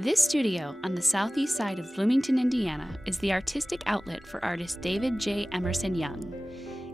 This studio on the southeast side of Bloomington, Indiana, is the artistic outlet for artist David J. Emerson Young.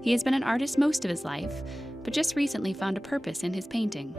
He has been an artist most of his life, but just recently found a purpose in his painting.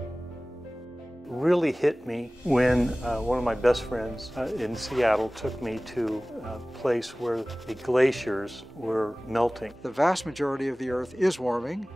Really hit me when uh, one of my best friends uh, in Seattle took me to a place where the glaciers were melting. The vast majority of the Earth is warming,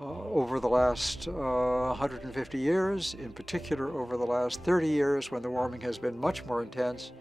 over the last uh, 150 years, in particular over the last 30 years when the warming has been much more intense.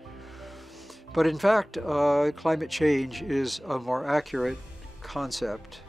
But in fact, uh, climate change is a more accurate concept.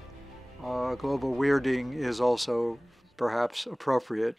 Uh, global weirding is also perhaps appropriate.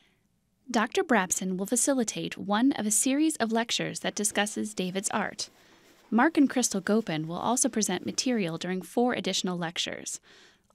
Dr. Brabson will facilitate one of a series of lectures that discusses David's art. Mark and Crystal Gopin will also present material during four additional lectures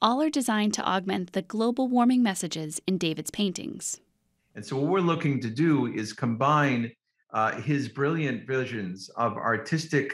all are designed to augment the global warming messages in David's paintings. And so, what we're looking to do is combine uh, his brilliant visions of artistic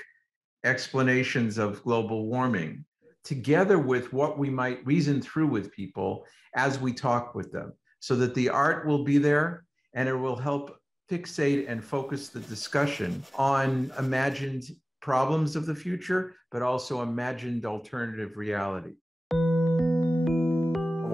explanations of global warming together with what we might reason through with people as we talk with them, so that the art will be there and it will help fixate and focus the discussion on imagined problems of the future, but also imagined alternative reality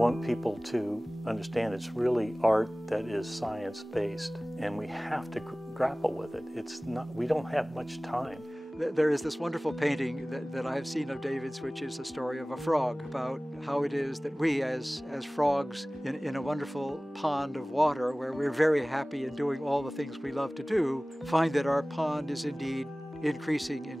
want people to understand it's really art that is science based and we have to grapple with it. It's not, we don't have much time. There is this wonderful painting that, that I have seen of David's, which is the story of a frog, about how it is that we, as, as frogs in, in a wonderful pond of water where we're very happy and doing all the things we love to do, find that our pond is indeed increasing in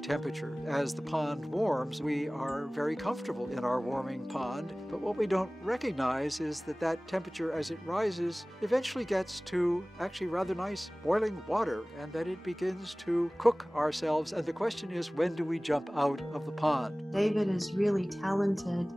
temperature. As the pond warms, we are very comfortable in our warming pond, but what we don't recognize is that that temperature as it rises eventually gets to actually rather nice boiling water and that it begins to cook ourselves. And the question is, when do we jump out of the pond? David is really talented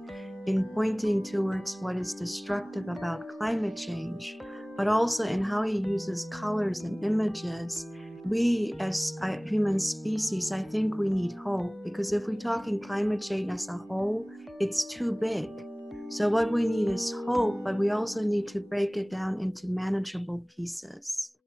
in pointing towards what is destructive about climate change, but also in how he uses colors and images we as a human species, I think we need hope because if we're talking climate change as a whole, it's too big. So what we need is hope, but we also need to break it down into manageable pieces.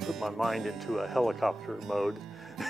Put my mind into a helicopter mode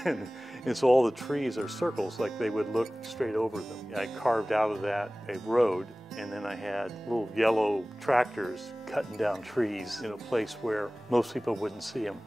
and, and so all the trees are circles like they would look straight over them. I carved out of that a road and then I had little yellow tractors cutting down trees in a place where most people wouldn't see them.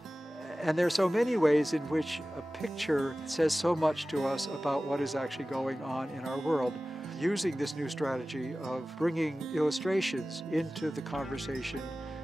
And there are so many ways in which a picture says so much to us about what is actually going on in our world. Using this new strategy of bringing illustrations into the conversation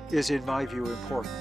is, in my view, important.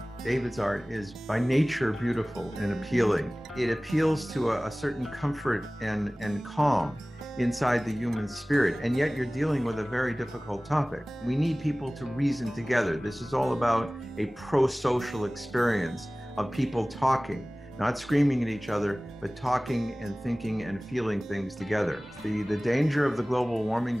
David's art is by nature beautiful and appealing. It appeals to a, a, certain comfort and, and calm inside the human spirit, and yet you're dealing with a very difficult topic. We need people to reason together. This is all about a pro social experience of people talking, not screaming at each other, but talking and thinking and feeling things together. The, the danger of the global warming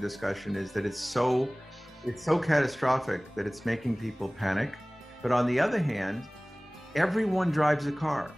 discussion is that it's so, it's so catastrophic that it's making people panic but on the other hand, everyone drives a car.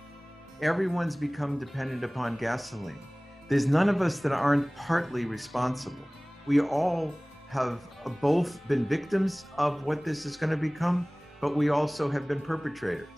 Everyone's become dependent upon gasoline. There's none of us that aren't partly responsible. We all have both been victims of what this is going to become, but we also have been perpetrators.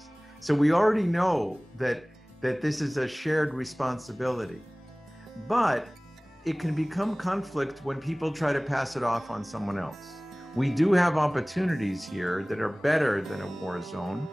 So we already know that that this is a shared responsibility. But it can become conflict when people try to pass it off on someone else. We do have opportunities here that are better than a war zone,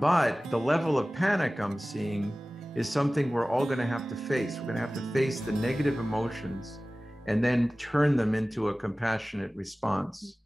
but the level of panic I'm seeing is something we're all going to have to face. We're going to have to face the negative emotions and then turn them into a compassionate response.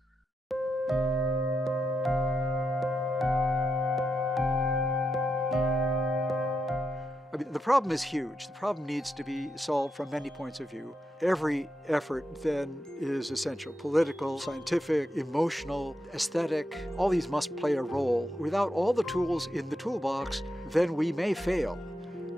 I mean, the problem is huge. The problem needs to be solved from many points of view. Every effort then is essential political, scientific, emotional, aesthetic. All these must play a role. Without all the tools in the toolbox, then we may fail.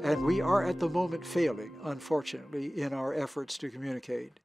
And we are at the moment failing, unfortunately, in our efforts to communicate.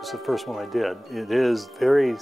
It's the first one I did. It is very,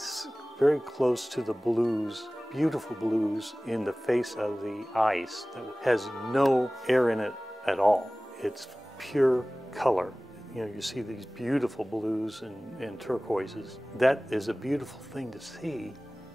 very close to the blues beautiful blues in the face of the ice that has no air in it at all. It's pure color. You know, you see these beautiful blues and, and turquoises. That is a beautiful thing to see,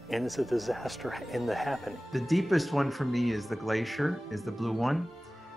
and it's a disaster in the happening. The deepest one for me is the glacier, is the blue one,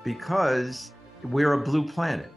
because we're a blue planet.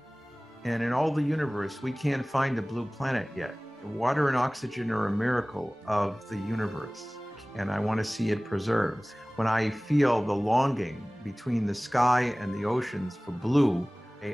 And in all the universe, we can't find a blue planet yet. Water and oxygen are a miracle of the universe, and I want to see it preserved. When I feel the longing between the sky and the oceans for blue,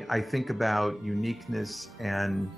I think about uniqueness and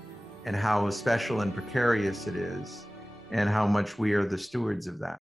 and how special and precarious it is, and how much we are the stewards of that.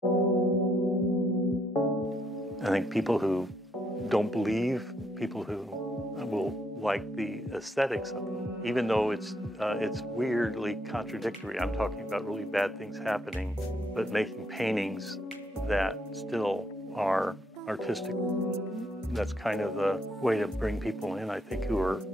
I think people who don't believe, people who will like the aesthetics of them, even though it's uh, it's weirdly contradictory. I'm talking about really bad things happening, but making paintings that still are artistic. That's kind of the way to bring people in, I think, who are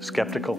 skeptical.